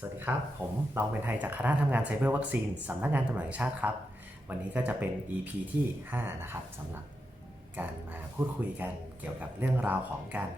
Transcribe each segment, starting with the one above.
สวัสดีครับ ผมลองเป็นไทยจากคณะทำงานไซเบอร์วัคซีนสำนักงานตำรวจแห่งชาติครับ วันนี้ก็จะเป็น EP ที่ 5 นะครับสำหรับการมาพูดคุยกันเกี่ยวกับเรื่องราวของการ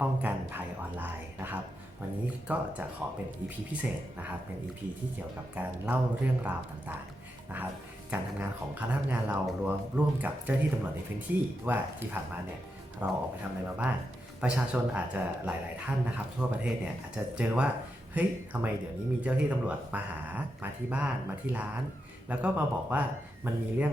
ป้องกันภัยออนไลน์นะครับ วันนี้ก็จะขอเป็น EP พิเศษนะครับ เป็น EP ที่เกี่ยวกับการเล่าเรื่องราวต่างๆนะครับ การทำงานของคณะทำงานเรารวมร่วมกับเจ้าหน้าที่ตำรวจในพื้นที่ว่าที่ผ่านมาเนี่ยเราออกไปทำอะไรมาบ้างประชาชนอาจจะหลาย ๆ ท่านนะครับ ทั่วประเทศเนี่ยอาจจะเจอว่า เฮ้ยทำไมเดี๋ยวนี้มีเจ้าที่ตำรวจมาหา มาที่บ้าน มาที่ร้าน แล้วก็มาบอกว่ามันมีเรื่อง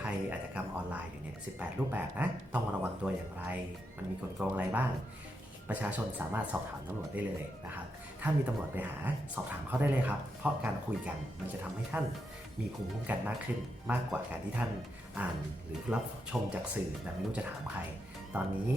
ภัยอาชญากรรมออนไลน์อยู่เนี่ย 18 รูปแบบนะ ต้องระวังตัวอย่างไร มันมีกลโกงอะไรบ้าง ประชาชนสามารถสอบถามตำรวจได้เลยนะครับ ถ้ามีตำรวจไปหาสอบถามเขาได้เลยครับ เพราะการคุยกันมันจะทำให้ท่านมีภูมิคุ้มกันมากขึ้น มากกว่าการที่ท่านอ่านหรือรับชมจากสื่อแต่ไม่รู้จะถามใคร ตอนนี้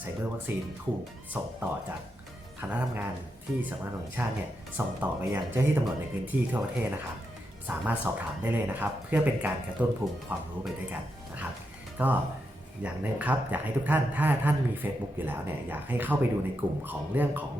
ไซเบอร์วัคซีนถูกส่งต่อจาก คณะทำงานที่สำนักงานตำรวจแห่งชาติเนี่ยส่งต่อไปยังเจ้าหน้าที่ตำรวจในพื้นที่ทั่วประเทศนะครับ สามารถสอบถามได้เลยนะครับ เพื่อเป็นการกระตุ้นภูมิความรู้ไปด้วยกันนะครับ ก็อย่างหนึ่งครับอยากให้ทุกท่านถ้าท่านมี Facebook อยู่แล้วเนี่ยอยากให้เข้าไปดูในกลุ่มของเรื่องของ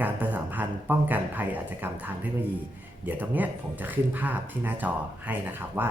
การประชาสัมพันธ์ป้องกันภัยอาชญากรรมทางเทคโนโลยี เดี๋ยวตรงเนี้ยผมจะขึ้นภาพที่หน้าจอให้นะครับว่า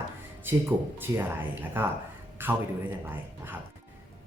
ชื่อกลุ่มชื่ออะไรแล้วก็เข้าไปดูได้อย่างไรนะครับ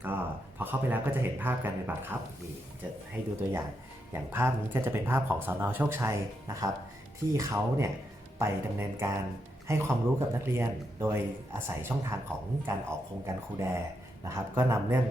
ก็พอเข้าไปแล้วก็จะเห็นภาพการปฏิบัติครับนี่จะให้ดูตัวอย่าง อย่างภาพนี้ก็จะเป็นภาพของสอนอโชคชัยนะครับ ที่เขาเนี่ยไปดำเนินการให้ความรู้กับนักเรียน โดยอาศัยช่องทางของการออกโครงการครูแดนะครับ ก็นำเรื่อง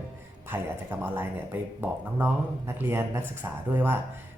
ภัยอาชญากรรมออนไลน์เนี่ยไปบอกน้องๆ นักเรียนนักศึกษาด้วยว่า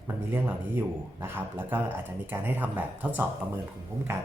มันมีเรื่องเหล่านี้อยู่นะครับ แล้วก็อาจจะมีการให้ทำแบบทดสอบประเมินภูมิคุ้มกัน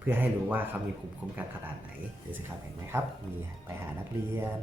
เพื่อให้รู้ว่าเขามีภูมิคุ้มกันขนาดไหนดูสิครับเห็นไหมครับ มีไปหานักเรียน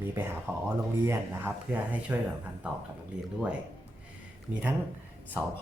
มีไปหาผอโรงเรียนนะครับ เพื่อให้ช่วยเหลือพันตอบกับนักเรียนด้วย มีทั้งสอพ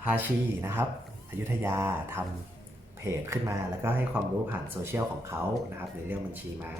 ภาชีนะครับอยุธยาทำเพจขึ้นมา แล้วก็ให้ความรู้ผ่านโซเชียลของเขานะครับในเรื่องบัญชีม้า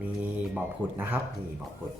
มีบอกผุดนะครับนี่บอกผุด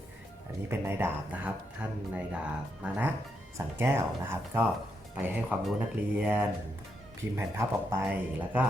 อันนี้เป็นนายดาบนะครับ ท่านนายดาบมานะสังแก้วนะครับ ก็ไปให้ความรู้นักเรียน พิมพ์แผ่นพับออกไปแล้วก็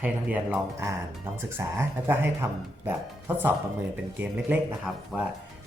ให้นักเรียนลองอ่านลองศึกษา แล้วก็ให้ทำแบบทดสอบประเมินเป็นเกมเล็ก ๆ นะครับ ว่า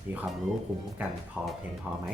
มีความรู้ภูมิคุ้มกันพอเพียงพอไหม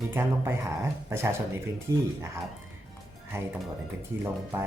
มีการลงไปหาประชาชนในพื้นที่นะครับ ให้ตำรวจในพื้นที่ลงไป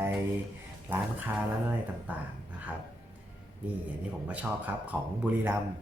ร้านค้าร้านอะไรต่างๆนะครับ นี่อันนี้ผมก็ชอบครับของบุรีรัมย์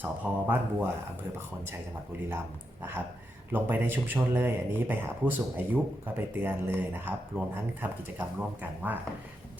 สพบ้านบัวอำเภอประคนชัยจังหวัดบุรีรัมย์นะครับลงไปในชุมชนเลย อันนี้ไปหาผู้สูงอายุก็ไปเตือนเลยนะครับ รวมทั้งทำกิจกรรมร่วมกันว่า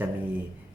จะมี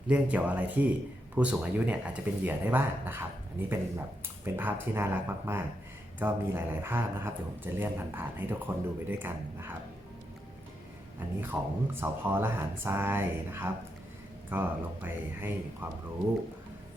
เรื่องเกี่ยวอะไรที่ผู้สูงอายุเนี่ยอาจจะเป็นเหยื่อได้บ้างนะครับ อันนี้เป็นแบบเป็นภาพที่น่ารักมาก ๆ ก็มีหลาย ๆ ภาพนะครับเดี๋ยวผมจะเลื่อนผ่านๆให้ทุกคนดูไปด้วยกันนะครับ อันนี้ของสพละหารทรายนะครับ ก็ลงไปให้ความรู้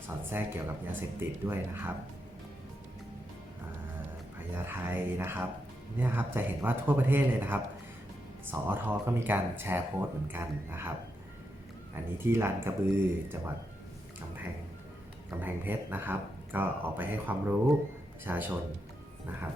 สอนแทรกเกี่ยวกับยาเสพติดด้วยนะครับพญาไทนะครับเนี่ยครับจะเห็นว่าทั่วประเทศเลยนะครับ สอทก็มีการแชร์โพสต์เหมือนกันนะครับ อันนี้ที่ลานกระบือจังหวัดกำแพงกำแพงเพชรนะครับ ก็ออกไปให้ความรู้ประชาชนนะครับ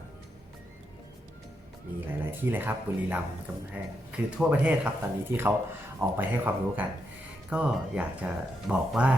มีหลาย ๆ ที่เลยครับบุรีรัมย์กำแพงคือทั่วประเทศครับ ตอนนี้ที่เขาออกไปให้ความรู้กัน ก็อยากจะบอกว่า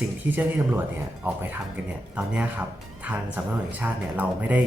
สิ่งที่เจ้าหน้าที่ตำรวจเนี่ยออกไปทำกันเนี่ยตอนนี้ครับทางสำนักงานแห่งชาติเนี่ยเราไม่ได้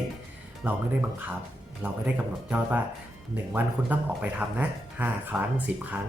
เราไม่ได้บังคับ เราไม่ได้กำหนดยอดว่า 1 วันคุณต้องออกไปทำนะ 5 ครั้ง 10 ครั้ง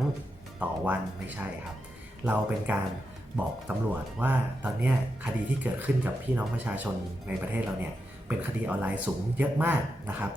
ต่อวันไม่ใช่ครับ เราเป็นการบอกตำรวจว่าตอนนี้คดีที่เกิดขึ้นกับพี่น้องประชาชนในประเทศเราเนี่ยเป็นคดีออนไลน์สูงเยอะมากนะครับ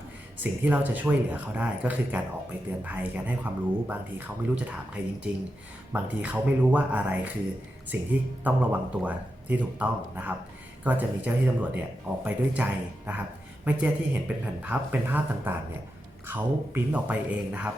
สิ่งที่เราจะช่วยเหลือเขาได้ก็คือการออกไปเตือนภัยการให้ความรู้ บางทีเขาไม่รู้จะถามใครจริง ๆ บางทีเขาไม่รู้ว่าอะไรคือสิ่งที่ต้องระวังตัวที่ถูกต้องนะครับ ก็จะมีเจ้าที่ตำรวจเนี่ยออกไปด้วยใจนะครับเมื่อกี้ที่เห็นเป็นแผ่นพับเป็นภาพต่างๆเนี่ยเขาปริ้นออกไปเองนะครับ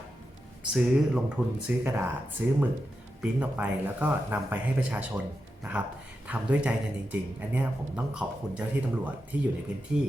ซื้อลงทุนซื้อกระดาษ ซื้อหมึกปิ้นออกไป แล้วก็นำไปให้ประชาชนนะครับทำด้วยใจกันจริง ๆ อันนี้ผมต้องขอบคุณเจ้าที่ตำรวจที่อยู่ในพื้นที่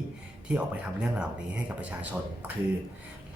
ที่ออกไปทำเรื่องเหล่านี้ให้กับประชาชน คือ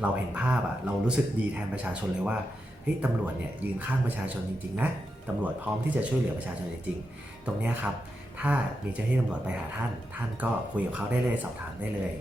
เราเห็นภาพอะเรารู้สึกดีแทนประชาชนเลยว่าเฮ้ยตำรวจเนี่ยยืนข้างประชาชนจริงๆนะตำรวจพร้อมที่จะช่วยเหลือประชาชนจริงๆ ตรงนี้ครับ ถ้ามีเจ้าหน้าที่ตำรวจไปหาท่าน ท่านก็คุยกับเขาได้เลยสอบถามได้เลย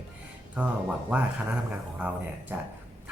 ก็หวังว่าคณะทำงานของเราเนี่ยจะ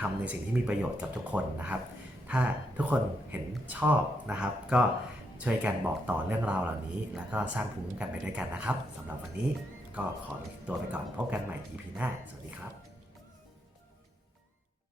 ทำในสิ่งที่มีประโยชน์กับทุกคนนะครับ ถ้าทุกคนเห็นชอบนะครับ ก็ช่วยกันบอกต่อเรื่องราวเหล่านี้ แล้วก็สร้างภูมิคุ้มกันไปด้วยกันนะครับสำหรับวันนี้ก็ขอตัวไปก่อนพบกันใหม่ EP หน้า สวัสดีครับ